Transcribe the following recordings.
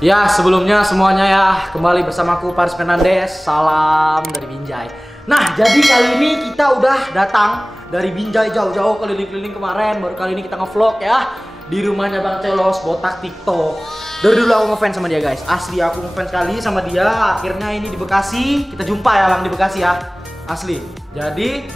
Ya sebelumnya semuanya ya kembali bersamaku Paris Fernandes Salam dari Binjai. Nah jadi kali ini kita udah datang dari Binjai jauh-jauh keliling-keliling kemarin. Baru kali ini kita ngevlog ya Di rumahnya Bang Celos, botak TikTok. Dari dulu aku ngefans sama dia guys. Asli aku ngefans sekali sama dia. Akhirnya ini di Bekasi. Kita jumpa ya Bang di Bekasi ya. Asli. Jadi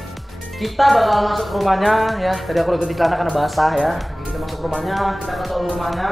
kita bakal masuk rumahnya ya. Tadi aku udah ganti celana karena basah ya. Kita masuk rumahnya, kita ketok rumahnya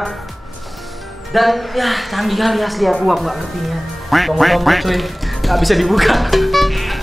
dan ya canggih kali asli aku aku nggak ngerti ya tombol-tombol cuy nggak bisa dibuka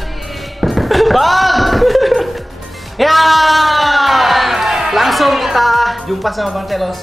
bang ya langsung kita jumpa sama bang Celos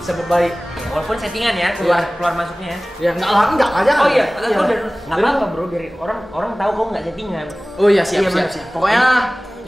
sebut baik Walaupun settingan ya keluar Iya. keluar masuknya. ya nggak lah nggak aja Oh iya, Iya. nggak Dari- apa-apa bro dari orang orang tahu kau nggak settingan. oh iya siap Iya, siap, Bang. siap. pokoknya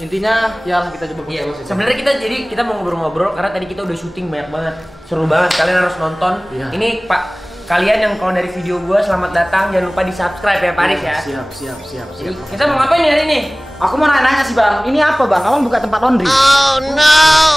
intinya ya kita coba bang Iya. Sebenarnya kita jadi kita mau ngobrol-ngobrol karena tadi kita udah syuting banyak banget. Seru banget. Kalian harus nonton. Iya. Ini Pak kalian yang kalau dari video gua selamat datang jangan lupa di subscribe ya Paris ya. siap siap siap Jadi siap kita mau ngapain hari ini? aku mau nanya sih bang ini apa bang kamu buka tempat laundry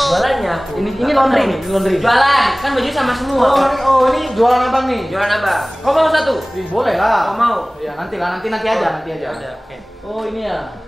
Jualannya aku. ini ini laundry nih ini laundry Jualan, kan baju sama semua. oh ini oh ini jualan abang nih Jualan apa? Kau mau satu? Ih, boleh lah. Kau mau? Iya, nanti lah, nanti nanti aja, nanti aja. Oh, ini ya.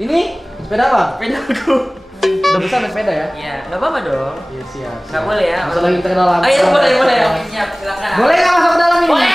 Ini sepeda apa? Sepeda aku. Udah besar naik sepeda ya? Iya, nggak apa-apa dong. Iya, siap. Nggak boleh ya. Masuk lagi ke dalam. Oh iya boleh boleh. Oke siap silakan. Boleh nggak masuk ke dalam ini? Boleh.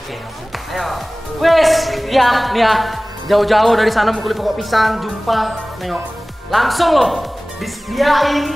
Oke. Ayo. Wes, ya, nih ya. Jauh-jauh dari sana mukuli pokok pisang, jumpa, nengok. Langsung loh, disediain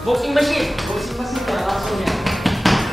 Boxing machine. boxing mesin ya langsung ya.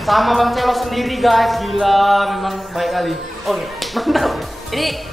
Sama Bang Celo sendiri guys, gila, memang baik kali. Oke, mantap. Ini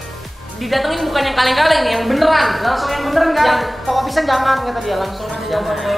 didatengin bukan yang kaleng-kaleng nih, yang beneran. Langsung yang bener kan? Yang- Pokok pisang jangan kata dia, langsung aja jangan ke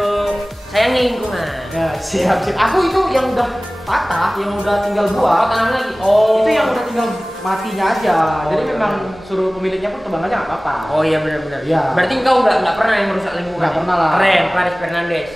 Sayangnya lingkungan. Ya, siap, siap. Aku itu yang udah patah, yang udah tinggal buah. tanam lagi. Itu yang udah tinggal matinya aja. Oh, Jadi iya. memang suruh pemiliknya pun tebang aja nggak apa-apa. Oh iya benar-benar. Iya. Berarti engkau nggak nggak pernah yang merusak lingkungan. Nggak pernah lah. Keren, Paris Fernandes.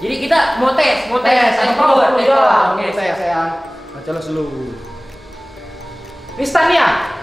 Jadi kita mau tes, mau tes, tes, tes tes power, power, tes ya. power. Oke, Oke. saya, saya.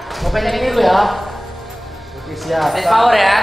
Ini? Mau pengen ini dulu ya. Oke, siap. Tes power ya.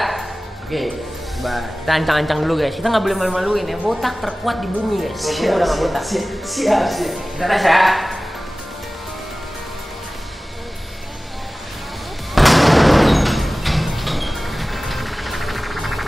Oke. Kita ancang-ancang dulu guys. Kita nggak boleh malu-maluin ya. Botak terkuat di bumi guys. Gua udah nggak botak. siap, siap, siap. Kita tes ya.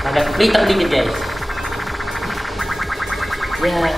Ada keplitek dikit guys. Ya.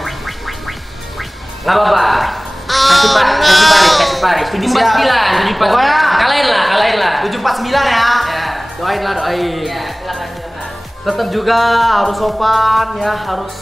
Gak apa-apa. Kasih pak, kasih. Tujuh empat sembilan, tujuh empat. Pokoknya- Kalahin lah, kalahin lah. 749 ya. Ya. Doain lah, doain. Ya, silakan silakan. Tetap juga harus sopan ya, harus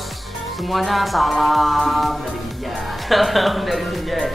semuanya salam dari dia. Salam dari Binjai.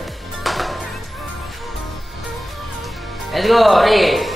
Let's go, Riz.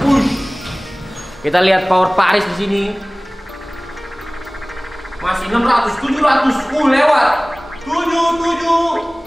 Push. Kita lihat power Paris di sini. Masih 600, 700, uh lewat. 7, 7.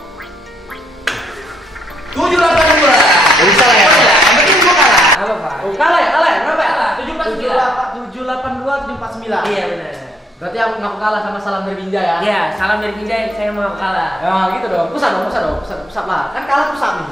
7, 8, 2. Jadi salah ya? Yang penting gua kalah. Apa, Pak? Oh, kalah ya, kalah ya, berapa ya? Kalah, 749. 782, 749. Iya benar. Berarti aku ngaku kalah sama salam dari Binjai ya? Iya, salam dari Binjai, saya mau kalah. Ya gitu dong, pusat dong, pusat dong, pusat, pusat lah. Kan kalah pusat nih.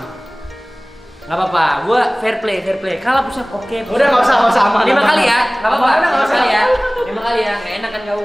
Gak apa-apa, gua fair play, fair play. Kalah pusat oke. Udah, nggak usah, nggak usah, aman, Lima kali ya, nggak apa-apa. Udah, nggak Lima usah. ya, lima kali ya. Gak enak kan kau?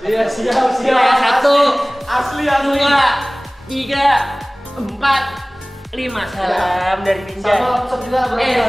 Iya, siap, Iya, satu, Asli, asli. dua, tiga, empat, lima. Salam dari Binjai. Sama pusat juga berapa? Eh.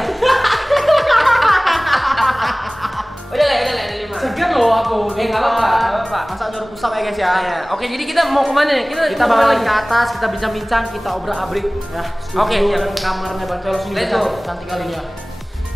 Udah lah, udah lah, ada lima. Segan loh aku. Eh, nggak apa-apa, apa-apa. Masa nyuruh pusat ya guys ya? Ya, Oke, jadi kita mau ke mana nih? Kita Kita bakal ke atas, kita bincang-bincang, kita obrak-abrik ya. Studio Oke, siap. dan kamarnya Bang Celos ini cantik, kali ini ya.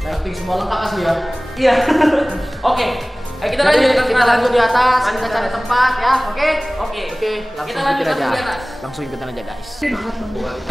Lighting semua lengkap asli ya. Iya. Oke. Ayo kita lanjut ke kita lanjut di atas, Lanjut kita cari tempat ya, oke? Oke. Oke, langsung Kita lanjut aja. Langsung ikutin aja guys.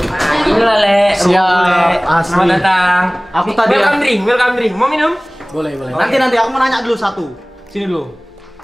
Nah, inilah le. Siap, asli. Selamat datang. Aku tadi welcome drink, welcome drink. Mau minum? Boleh, boleh. Nanti nanti aku mau nanya dulu satu. Sini dulu.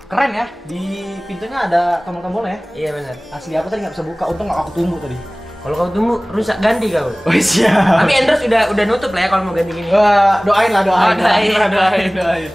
Keren ya, di pintunya ada tombol-tombolnya ya. Iya benar. Asli aku tadi nggak bisa buka, untung aku tumbuh tadi. Kalau kau tunggu rusak ganti kau. Oh siap. Tapi Andros udah udah nutup lah ya kalau mau ganti gini. Wah, doain lah, doain, Oh, doain. doain, doain, doain.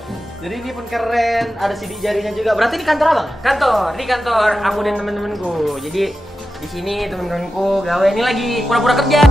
Jadi ini pun keren, ada sidik jarinya juga. Berarti ini kantor abang? Kantor, di kantor aku dan teman-temanku. Jadi di sini teman-temanku gawe ini lagi pura-pura kerja.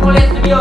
Mau lihat studio?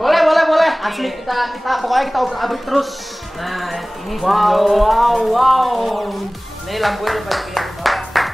Boleh, boleh, boleh. Asli kita kita pokoknya kita obrak abrik terus. Nah, ini Wow, studio. wow, wow. Ini lampunya lupa dipindah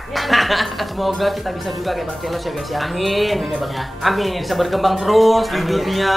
Semoga kita bisa juga kayak Bang Celos ya guys ya. Amin. Amin ya Bang ya. Amin. Bisa berkembang terus di Amin. dunia.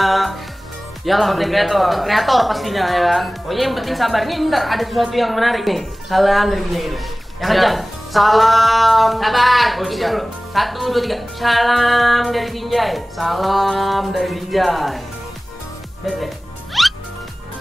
Ya lah, Content dunia creator. content creator pastinya ya kan. Pokoknya yang penting sabar. Ini bentar ada sesuatu yang menarik nih. Salam dari Binjai ini. Yang kencang. Salam. Sabar. Oh, Itu dulu. Satu, dua, tiga. Salam dari Binjai. Salam dari Binjai. Lihat deh.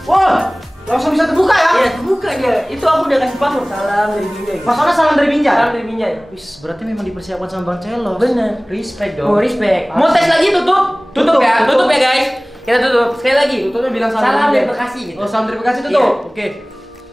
Wah, langsung bisa terbuka ya? Iya, terbuka dia. Itu aku udah kasih password. Salam dari Binjai. Masalahnya salam dari Binjai. Salam dari Binjai. Wis, berarti memang dipersiapkan sama Bang Celos. Bener. Respect Oh, respect. Mau tes lagi tutup? Tutup, Tutup, ya. tutup. Tutup. ya, guys. Kita tutup. Sekali lagi. Tutupnya bilang salam, Salam dari. Bekasi gitu. Oh, salam dari Bekasi tutup. Iya. Oke.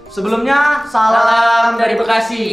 Sebelumnya salam, Salam dari Bekasi.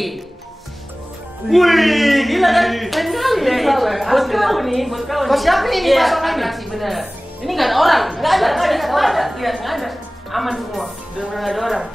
Wih, gila kan? Keren kali ya. Gila, Le. Buat kau nih, buat kau nih. Kau siapa nih, Iya, pasang ini? atraksi bener. Ini nggak ada orang. Nggak ada, nggak ada, nggak ada. Nggak ada. Aman semua. Udah nggak ada orang.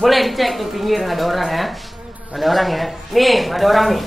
Boleh dicek tuh pinggir nggak ada orang ya. Nggak ada orang ya. Nih, nggak ada orang nih.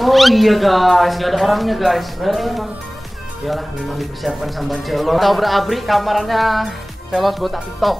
Oh iya guys, nggak ada orangnya guys. Berarti memang Iyalah, memang dipersiapkan sama Celos. Kita berabrik kamarnya Celos buat tak TikTok.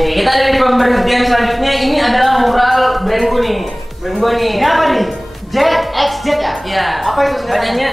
Nih, kita dari pemberhentian selanjutnya ini adalah mural brand gue nih. Brand gue nih. Ini apa nih? Jet ya? Iya. Apa itu sebenarnya? Bacanya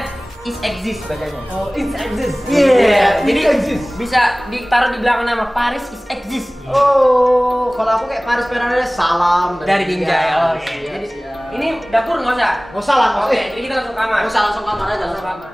is exist bacanya. Oh, it exists. Iya, jadi it exists. bisa ditaruh di belakang nama Paris is exist. Oh, kalau aku kayak Paris Fernandes salam Dari Binjai. Oh, Siap, jadi siap. ini dapur nggak usah. nggak usah lah, Oke, usah. jadi kita langsung kamar. Nggak usah langsung kamar aja, langsung kamar.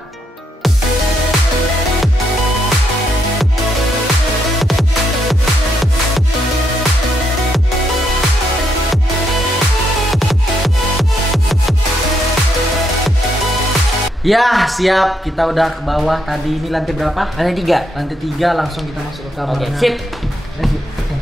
Ya, siap. Kita udah ke bawah tadi. Ini lantai berapa? Ada tiga. Lantai tiga langsung kita masuk ke kamar. Oke, sip.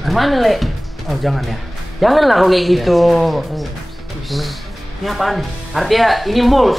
Ke mana le? Oh, jangan ya. Janganlah kau kayak gitu. Ini apaan nih? Artinya ini. Mus.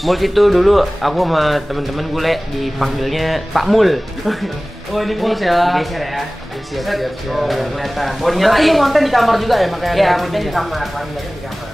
Mulch itu dulu aku sama temen-temen gue le dipanggilnya Pak Mul. Oh, ini mulus ya. Digeser ya. Siap, siap, siap. Oh, kelihatan. Mau lu dinyalain. konten di kamar juga ya makanya Iya, konten di ini kamar, banyak di kamar.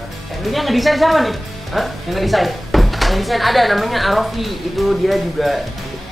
Ini yang ngedesain siapa nih? Hah? Yang ngedesain? Yang desain ada namanya Arofi. Itu dia juga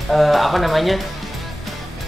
eh, apa namanya?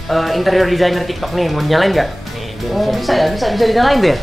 eh, interior designer TikTok nih. Mau nyalain nggak? Nih, dia Oh, bisa ya? Bisa bisa dinyalain tuh ya?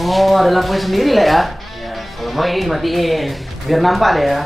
Oh, ada lampunya sendiri lah ya. Ya, kalau mau ini dimatiin. Biar nampak deh ya.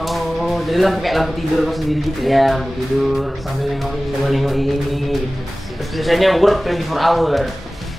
Oh, jadi lampu kayak lampu tidur kau sendiri gitu ya? Ya, mau tidur Sambil nengokin. sama nengok ini. gitu. Terus tulisannya work 24 hour.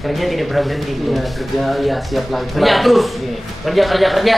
Kerja tidak pernah berhenti. Iya, kerja ya siap lah. Kerja terus. Iya. Kerja kerja kerja.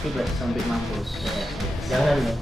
Tiba. Sampai mampus. Jangan ya.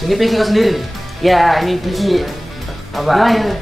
Ini kau sendiri nih? Ya, ini PC apa? Nyalain.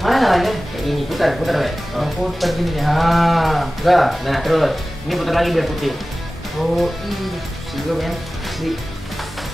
Mana nyalainnya? Kayak ini putar, putar ya. Oh, putar gini. Ah, udah. Nah, terus ini putar lagi biar putih. Oh, ih, sigo men. Si.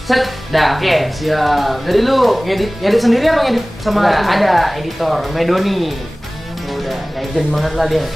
Set, dah, oke. Siap. Jadi lu ngedit ngedit sendiri apa ngedit sama teman? ada editor Medoni. Udah, legend banget lah dia.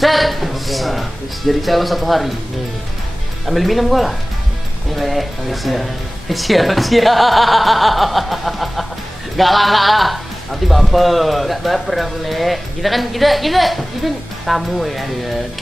Set. Terus Jadi celo satu hari. Nih, Ambil minum gua lah. ini le. Oke, siap. Siap, siap. Gak lah, gak lah. Nanti baper. Enggak baper aku le. Kita kan kita kita kita tamu ya. Iya.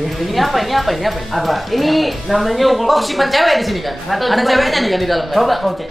Ini apa? Ini apa? Ini apa? Apa? Ini namanya Oh, simpan cewek di sini kan? Ada ceweknya nih kan di dalam kan? Coba kau cek.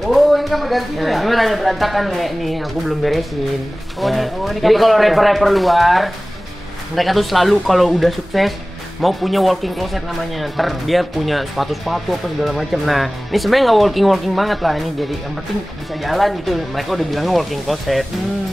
Oh, ini kamar ganti Ya, cuma ada berantakan nih, aku belum beresin. Oh, Ya. ini- oh, ini Jadi kalau rapper-rapper luar, mereka tuh selalu kalau udah sukses mau punya walking closet namanya. Ntar Hmm. dia punya sepatu-sepatu apa segala macam. Nah, ini sebenarnya nggak walking walking banget lah ini. Jadi yang penting bisa jalan gitu. Mereka udah bilangnya walking closet.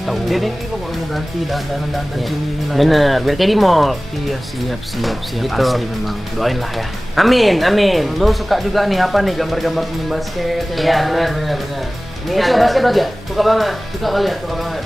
Tahu. Dia ini lo mau ganti dandan dandan Iya. sini lah. ya. Bener, biar kayak di mall. Iya, siap, siap, siap. Gitu. Asli memang. Doain lah ya. Amin, amin. Lo suka juga nih apa nih gambar-gambar pemain basket? ya Iya, kan? benar, benar, benar. Ini suka ada- basket berarti ya? Suka banget. Suka kali ya? Suka banget.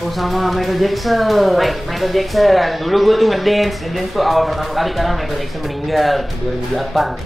Oh sama Michael Jackson. Mike- Michael Jackson. Dulu gue tuh ngedance, ngedance tuh awal pertama kali karena Michael Jackson meninggal di 2008.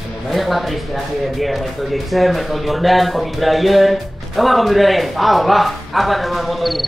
Ya, banyak lah terinspirasi dari dia Michael Jackson, Michael Jordan, Kobe Bryant. Tahu nggak Kobe Bryant? Tahu lah. Apa nama fotonya?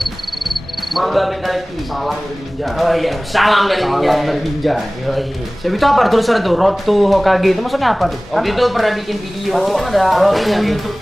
Mamba mentality. Salam dari Binjai. Oh iya, salam dari Salam Binjai. dari Binjai. Yoi. Siapa itu apa tulisannya tuh? Road to Hokage itu maksudnya apa tuh? Waktu itu pernah bikin video. Pasti kan ada Kalau roadnya itu tuh. YouTube.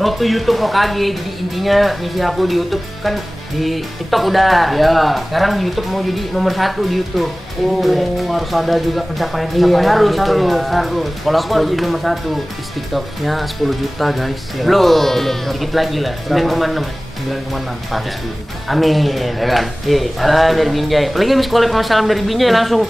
Road to YouTube Hokage. Jadi intinya misi aku di YouTube kan di TikTok udah. Iya. Sekarang di YouTube mau jadi nomor satu di YouTube. Oh, Gitu, Le. harus ada juga pencapaian Iya pencapaian harus gitu harus ya. harus. Kalau aku harus 10 jadi nomor satu. Is TikToknya 10 juta guys. ya kan? Belum, Belum. berapa? dikit lagi lah. Berapa? 9,6. 9,6 pasti 10 juta. Amin. Ya kan? Iya, salam dari Binjai. Apalagi habis collab sama salam dari Binjai langsung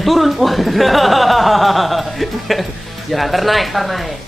turun. Wah. Ya, Nah, ternaik, ternaik.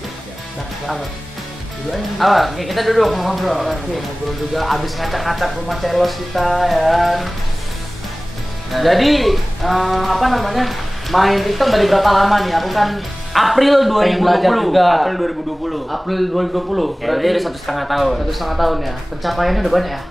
Nah, apa? Oke, kita duduk ngobrol. Oke, ngobrol juga abis ngacak-ngacak rumah celos kita ya. kan. Nah. Jadi eh, apa namanya? Main TikTok dari berapa lama nih? Aku kan April Pengen belajar 2020. juga. April 2020. April 2020. Ya, berarti ada satu setengah tahun. satu setengah tahun ya. Pencapaiannya udah banyak ya.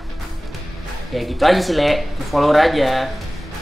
Ya gitu aja sih, Le. Follower aja.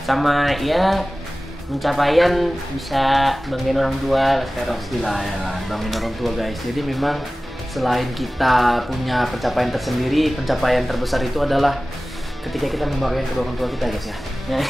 Sama ya pencapaian bisa banggain orang tua lah sekarang. Pastilah ya kan, bangun orang tua guys. Jadi memang selain kita punya pencapaian tersendiri, pencapaian terbesar itu adalah ketika kita membanggakan kedua orang tua kita guys ya. Nah,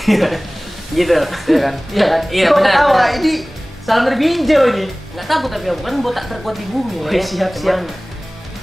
gitu. Iya kan? Iya kan? Iya, benar, benar. Ini salam dari Binjai ini. Nggak takut tapi aku kan botak terkuat di bumi. Oh, Le. siap, siap.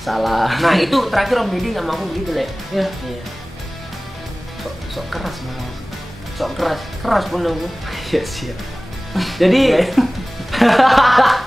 Salah. Nah itu terakhir Om Deddy sama aku begitu, Le. ya, Iya. sok, sok keras malah. Sok keras, keras pun aku. Iya siap. Jadi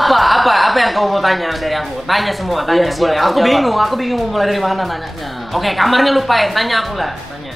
apa apa apa yang kamu mau tanya dari aku? Tanya semua, tanya Iya, boleh. Aku jawab. bingung, aku bingung mau mulai dari mana nanyanya. Oke, kamarnya lupain, tanya aku lah, tanya.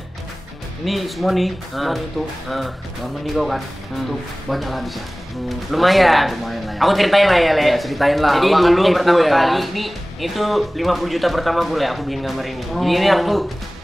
Ini semua nih, semua Ah. nih tuh. Ah, Bangun nih kau kan. Hmm. Tuh banyak lah bisa. hmm, lumayan. Lumayan lah ya. Aku ceritain lah ya, Le. Ya, ceritain lah. Jadi Awak dulu pertama ya. kali ini itu 50 juta pertama gue Le, aku bikin kamar ini. Oh. Jadi ini aku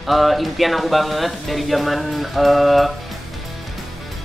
eh, impian aku banget dari zaman eh,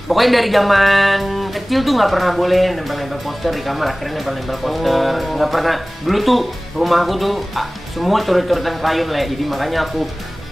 Pokoknya dari zaman kecil tuh nggak pernah boleh nempel-nempel poster di kamar, akhirnya nempel-nempel poster. Oh. Nggak pernah. Dulu tuh rumahku tuh ah, semua coret-coretan krayon lah, jadi makanya aku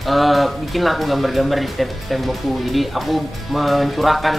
eh, bikin aku gambar-gambar di tembokku. Jadi aku mencurahkan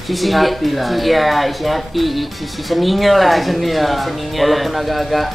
Isi sisi hati lah, si- ya. ya, isi hati, sisi seninya lah, Sisi seni ya. sisi seninya. Walaupun agak-agak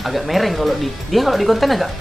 agak mereng kalau di dia kalau di konten agak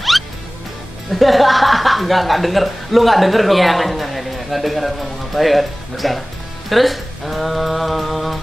nggak nggak denger lu nggak denger gua Iya, nggak dengar, nggak dengar. nggak denger aku ngomong apa ya nggak salah Terus Eh,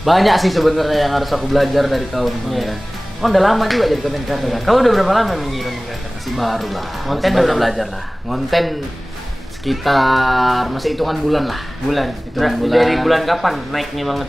banyak sih sebenarnya yang harus aku belajar dari kau nih Iya. kan. Oh, udah lama juga jadi konten kreator kan? kamu udah berapa lama menjadi content creator? Masih baru lah. Konten berapa? belajar lah. Konten sekitar masih hitungan bulan lah. Bulan. Itu Ber- bulan. Dari bulan kapan naiknya banget?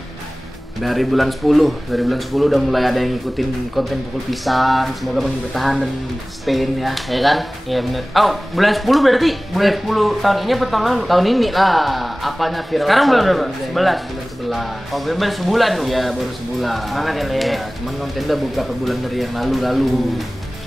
Dari bulan 10, dari bulan 10 udah mulai ada yang ngikutin konten pukul pisang. Semoga bang bertahan dan stain ya, ya kan? Iya benar. Oh, bulan 10 berarti bulan 10 tahun ini apa tahun lalu? Tahun ini lah, apanya viral. Sekarang bulan berapa? satu Sebelas? Bulan 11. Oh, bener sebulan tuh. Iya, baru sebulan. Semangat ya, Le. Iya, cuman konten udah beberapa bulan dari yang lalu-lalu.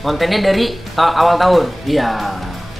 Kontennya dari ta- awal tahun. Iya.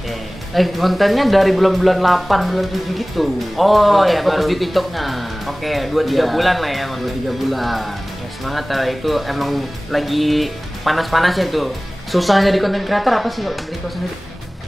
Oke. Eh, kontennya dari bulan-bulan 8, bulan 7 gitu. Oh, ya, fokus baru. di TikToknya. Oke, 2 3 Iya. bulan lah ya Dua konten. tiga bulan. Ya, semangat lah itu emang lagi panas-panasnya tuh. Susahnya di konten kreator apa sih kalau dari kau sendiri?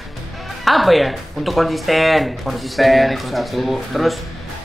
Apa ya? Untuk konsisten, Konsisten, konsisten itu konsisten. satu. Terus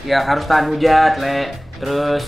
ya harus tahan hujat, Le. Terus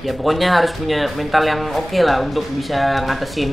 ya pokoknya harus punya mental yang oke lah untuk bisa ngatasin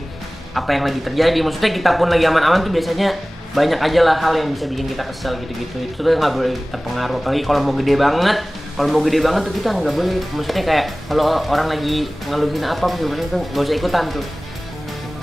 apa yang lagi terjadi. Maksudnya kita pun lagi aman-aman tuh biasanya banyak aja lah hal yang bisa bikin kita kesel gitu-gitu. Itu tuh nggak boleh terpengaruh. Apalagi kalau mau gede banget, kalau mau gede banget tuh kita nggak boleh. Maksudnya kayak kalau orang lagi ngeluhin apa, sebenarnya tuh nggak usah ikutan tuh.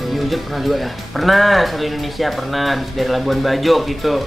Di Ujut pernah juga ya? Pernah, satu Indonesia pernah habis dari Labuan Bajo gitu.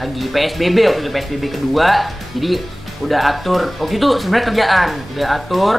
Lagi PSBB waktu itu PSBB kedua. Jadi udah atur waktu itu sebenarnya kerjaan, udah atur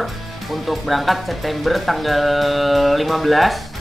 untuk berangkat September tanggal 15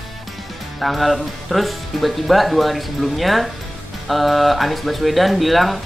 tanggal terus tiba-tiba dua hari sebelumnya eh, Anies Baswedan bilang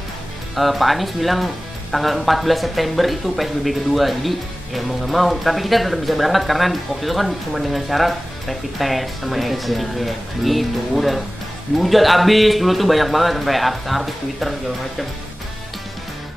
eh, Pak Anies bilang tanggal 14 September itu PSBB kedua. Jadi ya mau nggak mau. Tapi kita tetap bisa berangkat karena waktu itu kan cuma dengan syarat rapid test sama Rapid yang ya. Belum. gitu udah. Dihujat abis. Dulu tuh banyak banget sampai artis-artis Twitter segala macem.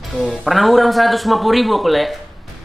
Tuh pernah ngurang 150 ribu aku le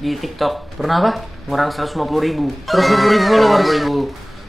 di TikTok. Pernah apa? ngurang 150 ribu. 150 ribu followers. ribu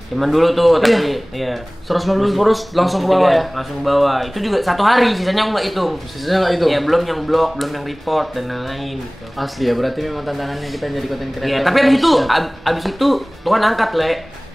Cuman dulu tuh tapi iya 150 ribu followers langsung ke bawah ya? Langsung ke bawah. Itu juga satu hari sisanya aku nggak hitung. Sisanya nggak itu? Ya belum yang blog, belum yang report dan lain-lain gitu. Asli ya, berarti memang tantangannya kita jadi konten kreator. Iya, tapi abis itu ab- abis itu Tuhan angkat le.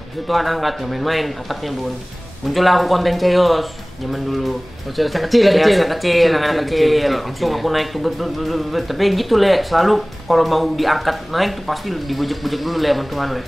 Abis itu Tuhan angkat nggak main-main angkatnya bun. Muncullah aku konten Ceos zaman dulu. Oh, ceres yang kecil ya, Ceos kecil. yang kecil, yang kecil. Langsung ya. aku naik tuh bet, bet, bet, bet, bet. Tapi gitu le, selalu kalau mau diangkat naik tuh pasti dibujek-bujek dulu le sama Tuhan le.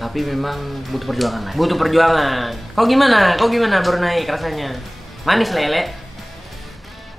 Tapi memang butuh perjuangan lah. ya. Butuh perjuangan. Kau gimana? Kau gimana baru naik rasanya? Manis lele.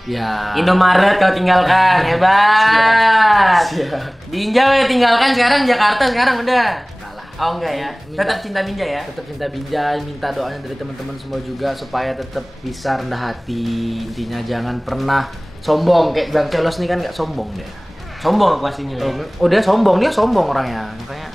Ya. Indomaret kau tinggalkan, hebat. Siap. Binjai ya tinggalkan sekarang Jakarta sekarang udah. Enggak lah. Oh enggak ya. Minta- Tetap cinta Binjai ya. tetap cinta Binjai, minta doanya dari teman-teman semua juga supaya tetap bisa rendah hati. Intinya jangan pernah sombong kayak Bang Celos nih kan nggak sombong dia. Sombong aku aslinya. Le. Oh dia sombong, dia sombong orangnya. Makanya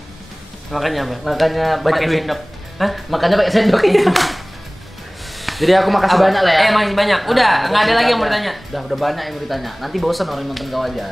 Makanya apa? makanya banyak Pakai sendok. Hah? Makanya pakai sendok ini. Jadi aku makasih banyak lah ya. Eh, masih banyak. Udah, Nah, nggak ada lagi yang mau ditanya. Udah, udah banyak yang mau ditanya. Nanti bosan orang nonton kau aja.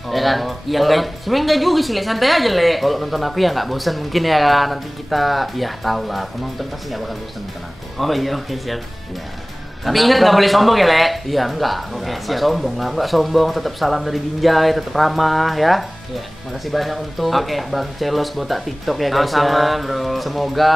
Oh, Ya kan? Iya enggak. Sebenarnya enggak juga sih, Le. Santai aja, Le. Kalau nonton aku ya nggak bosan mungkin ya. Nanti kita ya tahu lah. Penonton pasti nggak bakal bosan nonton aku. Oh iya, oke, siap. Ya. Tapi ingat nggak boleh sombong ya, Le. Iya enggak, Oke, enggak, enggak sombong lah, enggak sombong, tetap salam dari Binjai, tetap ramah ya. Iya. Makasih banyak untuk Oke. Bang Celos botak TikTok ya guys Sama-sama, ya. Bro. Semoga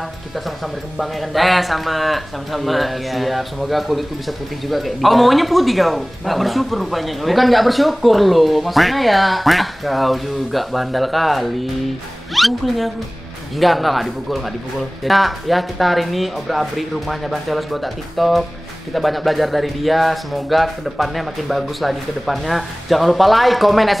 kita sama-sama berkembang ya kan Bang. Eh, sama sama-sama. Iya, Iya. siap. Semoga kulitku bisa putih juga kayak dia. Oh, maunya putih kau. Enggak bersyukur rupanya kau. ya? Bukan nggak bersyukur loh, maksudnya ya ah, kau juga bandal kali. dipukulnya aku. Enggak, enggak, enggak dipukul, enggak dipukul. Jadi, nah, ya kita hari ini obrak-abrik rumahnya Bang Celos botak TikTok. Kita banyak belajar dari dia. Semoga ke depannya makin bagus lagi ke depannya. Jangan lupa like, comment, and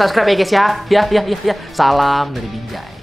subscribe ya guys ya. Ya, ya, ya, ya. Salam dari Binjai.